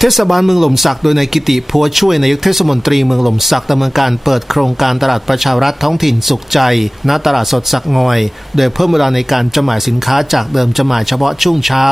เทศบาลเมืองหล่มสักโดยนายกิติพัวช่วยนายกเทศมนตรีเมืองหล่มสักดำเนินการเปิดโครงการตลาดประชารัฐท้องถิ่นสุขใจ ณ ตลาดสดสักงอย โดยเพิ่มเวลาในการจำหน่ายสินค้าจากเดิมจำหน่ายเฉพาะช่วงเช้า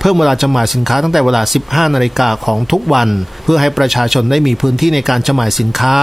เพิ่มเวลาจำหน่ายสินค้าตั้งแต่เวลา 15 นาฬิกาของทุกวัน เพื่อให้ประชาชนได้มีพื้นที่ในการจำหน่ายสินค้า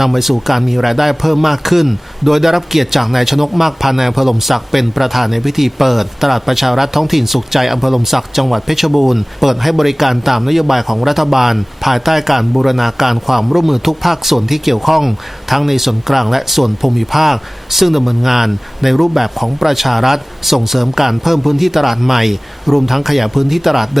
นำไปสู่การมีรายได้เพิ่มมากขึ้น โดยได้รับเกียรติจากนายชนกมากพันนายอำเภอหลมสักเป็นประธานในพิธีเปิด ตลาดประชารัฐท้องถิ่นสุขใจอำเภอหลมสักจังหวัดเพชรบูรณ์เปิดให้บริการตามนโยบายของรัฐบาล ภายใต้การบูรณาการความร่วมมือทุกภาคส่วนที่เกี่ยวข้อง ทั้งในส่วนกลางและส่วนภูมิภาค ซึ่งดำเนินงานในรูปแบบของประชารัฐ ส่งเสริมการเพิ่มพื้นที่ตลาดใหม่ รวมทั้งขยายพื้นที่ตลาดเ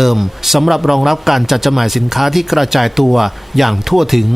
ดิมสำหรับรองรับการจัดจำหน่ายสินค้าที่กระจายตัวอย่างทั่วถึง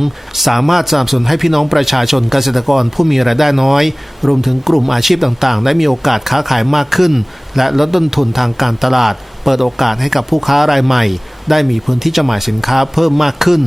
สามารถสนับสนุนให้พี่น้องประชาชนเกษตรกรผู้มีรายได้น้อยอย รวมถึงกลุ่มอาชีพต่างๆ ได้มีโอกาสค้าขายมากขึ้น และลดต้นทุนทางการตลาด เปิดโอกาสให้กับผู้ค้ารายใหม่ ได้มีพื้นที่จำหน่ายสินค้าเพิ่มมากขึ้น